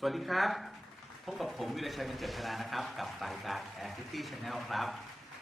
สวัสดีครับ พบกับผมวิรชัยบรรเจิดธนานะครับ กับรายการ Air City Channel ครับ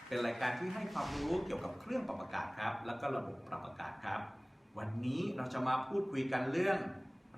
เป็นรายการที่ให้ความรู้เกี่ยวกับเครื่องปรับอากาศครับ แล้วก็ระบบปรับอากาศครับ วันนี้เราจะมาพูดคุยกันเรื่อง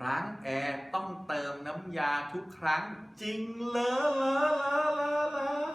ร้านแอร์ต้องเติมน้ำยาทุกครั้งจริงเลย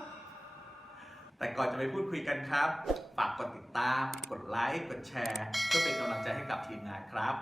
แต่ก่อนจะไปพูดคุยกันครับ ฝากกดติดตาม กดไลค์ กดแชร์เพื่อเป็นกำลังใจให้กับทีมงานครับ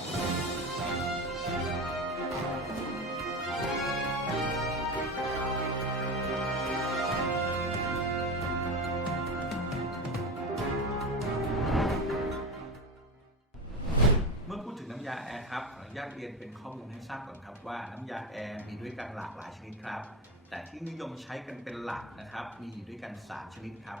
าแอร์ครับขออนุญาตเรียนเป็นข้อมูลให้ทราบก่อนครับว่าน้ำยาแอร์มีด้วยกันหลากหลายชนิดครับ แต่ที่นิยมใช้กันเป็นหลักนะครับ มีอยู่ด้วยกัน 3 ชนิดครับ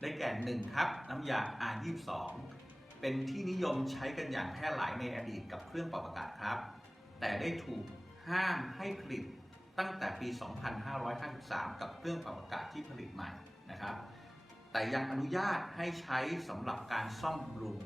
ได้แก่ 1 ครับ น้ำยา R22 เป็นที่นิยมใช้กันอย่างแพร่หลายในอดีตกับเครื่องปรับอากาศครับ แต่ได้ถูกห้ามให้ผลิตตั้งแต่ปี 2553 กับเครื่องปรับอากาศที่ผลิตใหม่นะครับ แต่ยังอนุญาตให้ใช้สำหรับการซ่อมบำรุง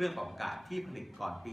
เครื่องปรับอากาศที่ผลิตก่อนปี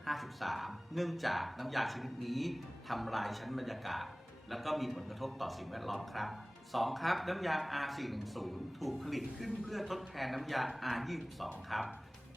2553 เนื่องจากน้ำยาชนิดนี้ทำลายชั้นบรรยากาศ แล้วก็มีผลกระทบต่อสิ่งแวดล้อมครับ 2. ครับ น้ำยา R410 ถูกผลิตขึ้นเพื่อทดแทนน้ำยา R22 ครับ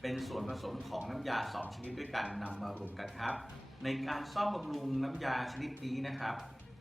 เป็นส่วนผสมของน้ำยา 2 ชนิดด้วยกันนำมารวมกันครับ ในการซ่อมบำรุงน้ำยาชนิดนี้นะครับ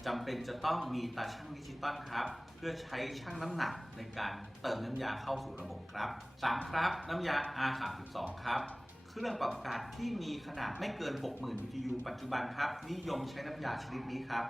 จำเป็นจะต้องมีตาช่างดิจิตอลครับ เพื่อใช้ชั่งน้ำหนักในการเติมน้ำยาเข้าสู่ระบบครับ 3. ครับ น้ำยา R32 ครับ เครื่องปรับอากาศที่มีขนาดไม่เกิน 60,000 BTU ปัจจุบันครับ นิยมใช้น้ำยาชนิดนี้ครับ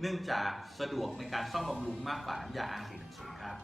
เนื่องจากสะดวกในการซ่อมบำรุงมากกว่าน้ำยา R40 ครับ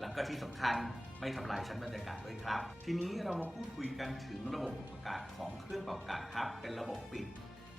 แล้วก็ที่สำคัญไม่ทำลายชั้นบรรยากาศด้วยครับ ทีนี้เรามาพูดคุยกันถึงระบบปรับอากาศของเครื่องปรับอากาศครับ เป็นระบบปิด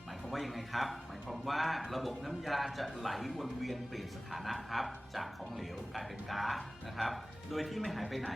หมายความว่ายังไงครับ หมายความว่าระบบน้ำยาจะไหลวนเวียนเปลี่ยนสถานะครับ จากของเหลวกลายเป็นก๊าซนะครับ โดยที่ไม่หายไปไหน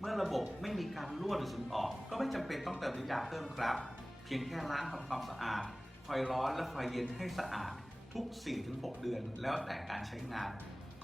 เมื่อระบบไม่มีการรั่วหรือซึมออก ก็ไม่จำเป็นต้องเติมน้ำยาเพิ่มครับ เพียงแค่ล้างทำความสะอาด คอยร้อนและคอยเย็นให้สะอาดทุก 4-6 เดือน แล้วแต่การใช้งาน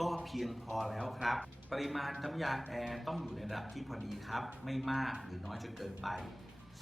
ก็เพียงพอแล้วครับ ปริมาณน้ำยาแอร์ต้องอยู่ในระดับที่พอดีครับ ไม่มากหรือน้อยจนเกินไป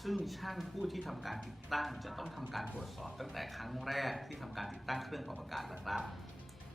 ซึ่งช่างผู้ที่ทำการติดตั้งจะต้องทำการตรวจสอบตั้งแต่ครั้งแรกที่ทำการติดตั้งเครื่องปรับอากาศแล้วครับ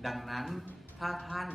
ดังนั้นถ้าท่าน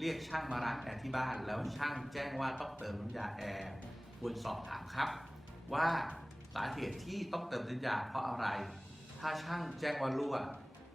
เรียกช่างมาล้างแอร์ที่บ้าน แล้วช่างแจ้งว่าต้องเติมน้ำยาแอร์ควรสอบถามครับ ว่าสาเหตุที่ต้องเติมน้ำยาเพราะอะไร ถ้าช่างแจ้งว่ารั่ว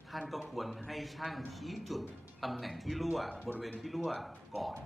ท่านก็ควรให้ช่างชี้จุดตำแหน่งที่รั่ว บริเวณที่รั่วก่อน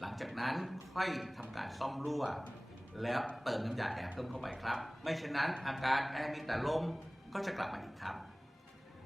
หลังจากนั้นค่อยทำการซ่อมรั่ว แล้วเติมน้ำยาแอร์เพิ่มเข้าไปครับ ไม่เช่นนั้นอาการแอร์มีแต่ลมก็จะกลับมาอีกครับ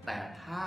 แต่ถ้า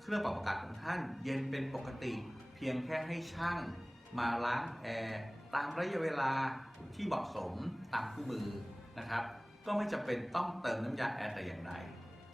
เครื่องปรับอากาศของท่านเย็นเป็นปกติ เพียงแค่ให้ช่างมาล้างแอร์ตามระยะเวลาที่เหมาะสมตามคู่มือนะครับ ก็ไม่จำเป็นต้องเติมน้ำยาแอร์แต่อย่างใด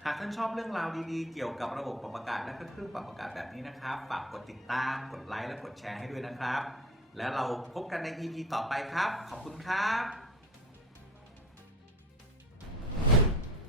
หากท่านชอบเรื่องราวดีๆ เกี่ยวกับระบบปรับอากาศและเครื่องปรับอากาศแบบนี้นะครับ ฝากกดติดตาม กดไลค์และกดแชร์ให้ด้วยนะครับ แล้วเราพบกันใน EP ต่อไปครับ ขอบคุณครับ